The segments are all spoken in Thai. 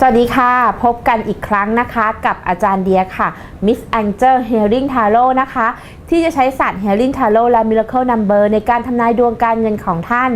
สวัสดีค่ะ พบกันอีกครั้งนะคะกับอาจารย์เดียค่ะ Miss Angel Healing Tarot นะคะ ที่จะใช้ศาสตร์ Healing Tarot และ Miracle Number ในการทำนายดวงการเงินของท่าน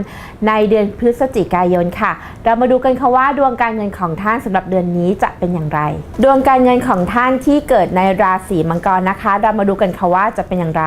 ในเดือนพฤศจิกายนค่ะ เรามาดูกันค่ะว่าดวงการเงินของท่านสำหรับเดือนนี้จะเป็นอย่างไร ดวงการเงินของท่านที่เกิดในราศีมังกรนะคะ เรามาดูกันค่ะว่าจะเป็นอย่างไร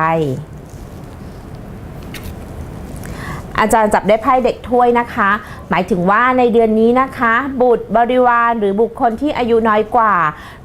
อาจารย์จับได้ไพ่เด็กถ้วยนะคะ หมายถึงว่าในเดือนนี้นะคะ บุตรบริวารหรือบุคคลที่อายุน้อยกว่า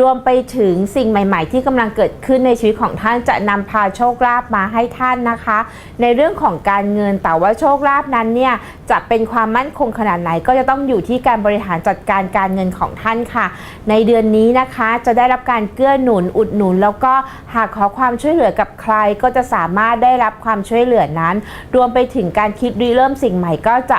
รวมไปถึงสิ่งใหม่ ๆ ที่กำลังเกิดขึ้นในชีวิตของท่านจะนำพาโชคลาภมาให้ท่านนะคะ ในเรื่องของการเงินแต่ว่าโชคลาภนั้นเนี่ยจะเป็นความมั่นคงขนาดไหนก็จะต้องอยู่ที่การบริหารจัดการการเงินของท่านค่ะ ในเดือนนี้นะคะจะได้รับการเกื้อหนุนอุดหนุน แล้วก็หากขอความช่วยเหลือกับใครก็จะสามารถได้รับความช่วยเหลือนั้น รวมไปถึงการคิดริเริ่มสิ่งใหม่ก็จะ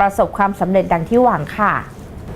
ประสบความสำเร็จดังที่หวังค่ะ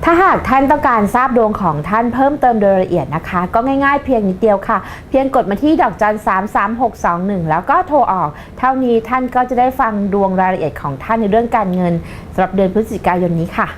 ถ้าหากท่านต้องการทราบดวงของท่านเพิ่มเติมโดยละเอียดนะคะ ก็ง่ายๆเพียงนิดเดียวค่ะ เพียงกดมาที่ดอกจัน 3 3 6 2 1 แล้วก็โทรออก เท่านี้ท่านก็จะได้ฟังดวงรายละเอียดของท่านในเรื่องการเงินสำหรับเดือนพฤศจิกายนนี้ค่ะ